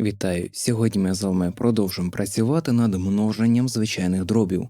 Вітаю! Сьогодні ми з вами продовжуємо працювати над множенням звичайних дробів,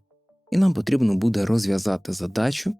і нам потрібно буде розв'язати задачу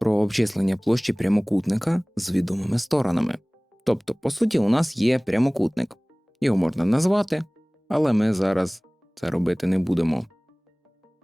про обчислення площі прямокутника з відомими сторонами. Тобто, по суті, у нас є прямокутник. Його можна назвати, але ми зараз це робити не будемо.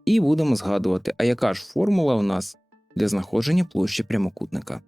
І будемо згадувати, а яка ж формула у нас для знаходження площі прямокутника.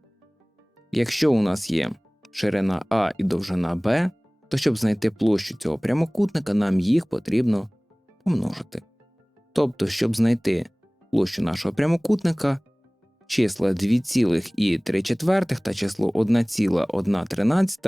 Якщо у нас є ширина А і довжина Б, то щоб знайти площу цього прямокутника, нам їх потрібно помножити. Тобто, щоб знайти площу нашого прямокутника, числа 2,3 та число 1,113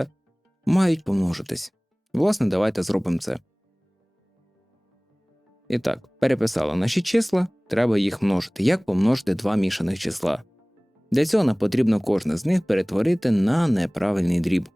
мають помножитись. Власне, давайте зробимо це. І так, переписали наші числа, треба їх множити. Як помножити два мішаних числа? Для цього нам потрібно кожне з них перетворити на неправильний дріб.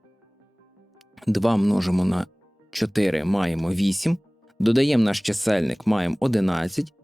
2 множимо на 4 маємо 8. Додаємо наш чисельник, маємо 11.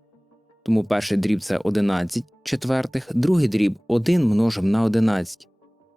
Тому перший дріб це 11 четвертих, другий дріб 1 множимо на 11.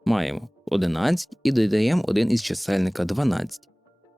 Маємо 11 і додаємо 1 із чисельника 12.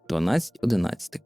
12 одинадцятих.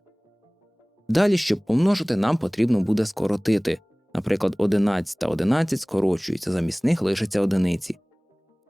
Далі, щоб помножити, нам потрібно буде скоротити. Наприклад, 11 та 11 скорочуються, замість них лишаться одиниці.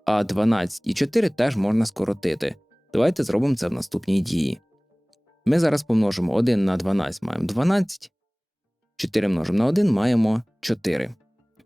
А 12 і 4 теж можна скоротити. Давайте зробимо це в наступній дії. Ми зараз помножимо 1 на 12 маємо 12, 4 множимо на 1 маємо 4.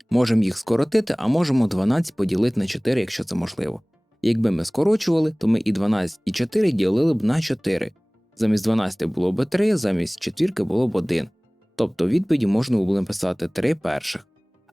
Можемо їх скоротити, а можемо 12 поділити на 4, якщо це можливо. Якби ми скорочували, то ми і 12 і 4 ділили б на 4. Замість 12 було б 3, замість 4 було б 1. Тобто відповіді можна було написати 3 перших.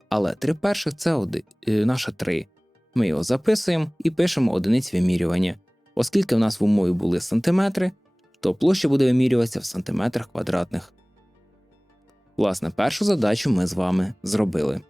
Але 3 перших це е, 3. Ми його записуємо і пишемо одиниць вимірювання. Оскільки в нас в умові були сантиметри, то площа буде вимірюватися в сантиметрах квадратних. Власне, першу задачу ми з вами зробили.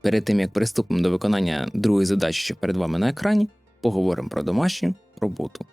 Перед тим як приступимо до виконання другої задачі, що перед вами на екрані, поговоримо про домашню роботу.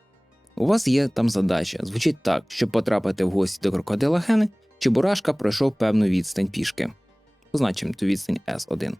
У вас є там задача, звучить так, щоб потрапити в гості до крокодила Гени, Чебурашка пройшов певну відстань пішки. Позначимо ту відстань S1.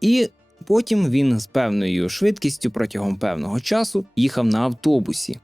І потім він з певною швидкістю протягом певного часу їхав на автобусі.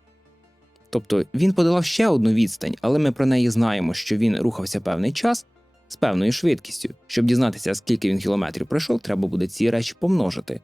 Тобто він подолав ще одну відстань, але ми про неї знаємо, що він рухався певний час з певною швидкістю. Щоб дізнатися, скільки він кілометрів пройшов, треба буде ці речі помножити.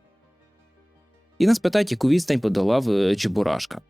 І нас питають, яку відстань подолав е, Чебурашка.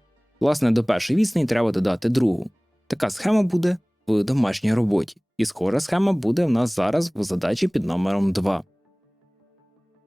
Власне, до першої відстані треба додати другу. Така схема буде в домашній роботі, і схожа схема буде в нас зараз в задачі під номером 2.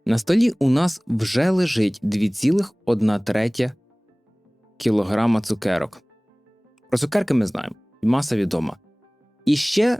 На столі у нас вже лежить 2,1 третя кілограма цукерок. Про цукерки ми знаємо, маса відома. І ще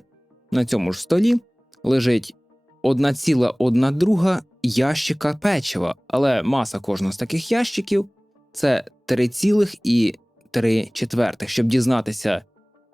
на цьому ж столі лежить 1,1 друга ящика печива, але маса кожного з таких ящиків це 3,3 четвертих. Щоб дізнатися,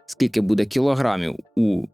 скільки буде кілограмів у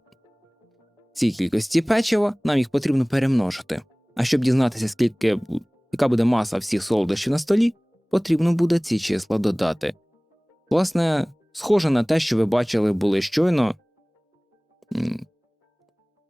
цій кількості печива, нам їх потрібно перемножити. А щоб дізнатися, скільки яка буде маса всіх солодощів на столі, потрібно буде ці числа додати. Власне, схоже на те, що ви бачили були щойно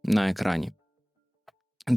на екрані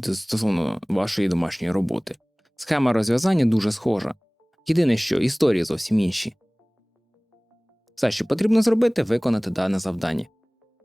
стосовно вашої домашньої роботи. Схема розв'язання дуже схожа. Єдине, що історії зовсім інші. Все, що потрібно зробити, виконати дане завдання.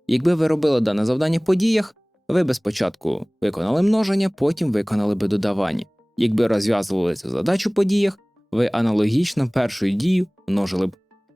Якби ви робили дане завдання по діях, ви би спочатку виконали множення, потім виконали би додавання. Якби розв'язували цю задачу по діях, ви аналогічно першою дію множили б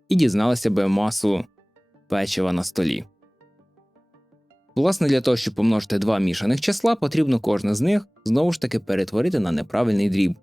і дізналися би масу печива на столі. Власне, для того, щоб помножити два мішаних числа, потрібно кожне з них знову ж таки перетворити на неправильний дріб.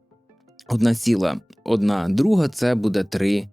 Одна ціла, одна друга це буде 3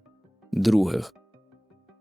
других.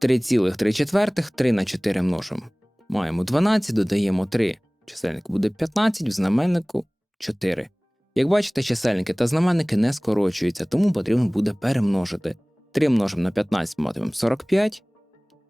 3,3 четвертих, 3 на 4 множимо. Маємо 12, додаємо 3. Чисельник буде 15, в знаменнику 4. Як бачите, чисельники та знаменники не скорочуються, тому потрібно буде перемножити. 3 множимо на 15 матимемо 45,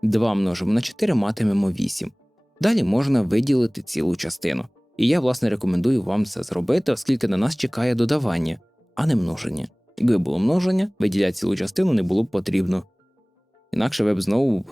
2 множимо на 4 матимемо 8. Далі можна виділити цілу частину. І я, власне, рекомендую вам це зробити, оскільки на нас чекає додавання, а не множення. Якби було множення, виділяти цілу частину не було б потрібно. Інакше ви б знову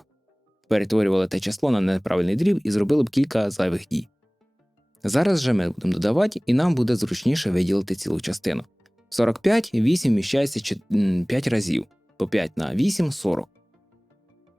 перетворювали те число на неправильний дріб і зробили б кілька зайвих дій. Зараз же ми будемо додавати, і нам буде зручніше виділити цілу частину. 45 8 вміщається 5 разів, по 5 на 8 40.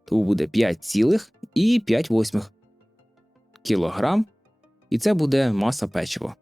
Тому буде 5 цілих і 5 восьмих кілограм, і це буде маса печива.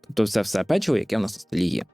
Тобто це все печиво, яке в нас на столі є.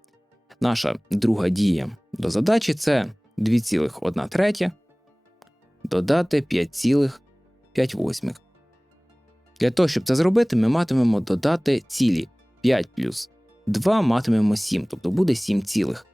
Наша друга дія до задачі це 2,1 третя додати 5,5 восьмих. Для того, щоб це зробити, ми матимемо додати цілі 5 плюс 2 матимемо 7, тобто буде 7 цілих.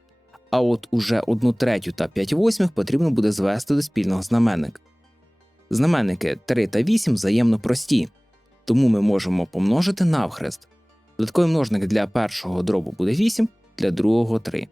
А от уже 1 третю та 5 восьмих потрібно буде звести до спільного знаменника. Знаменники 3 та 8 взаємно прості, тому ми можемо помножити навхрест. Додатковий множник для першого дробу буде 8, для другого 3.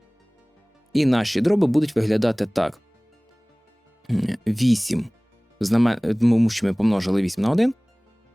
І наші дроби будуть виглядати так: 8, знамен... тому що ми помножили 8 на 1,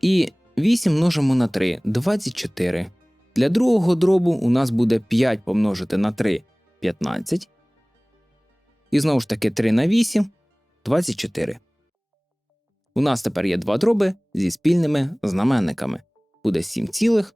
і 8 множимо на 3 24. Для другого дробу у нас буде 5 помножити на 3 15. І знову ж таки 3 на 8 24. У нас тепер є два дроби зі спільними знаменниками. Буде 7 цілих,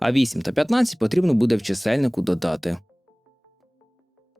а 8 та 15 потрібно буде в чисельнику додати.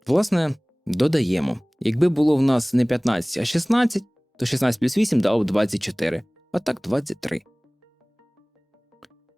Власне, додаємо. Якби було в нас не 15, а 16, то 16 плюс 8 дав 24, а так 23.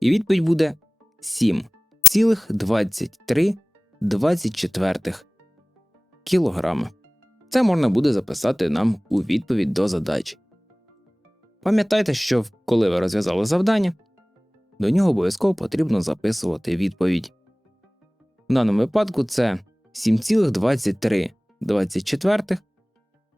І відповідь буде 7,23 24 кілограми. Це можна буде записати нам у відповідь до задачі. Пам'ятайте, що коли ви розв'язали завдання, до нього обов'язково потрібно записувати відповідь. В даному випадку це 7,23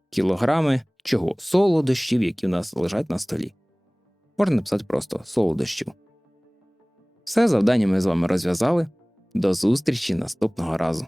кілограми чого солодощів, які в нас лежать на столі. Можна написати просто солодощів. Все завдання ми з вами розв'язали. До зустрічі наступного разу.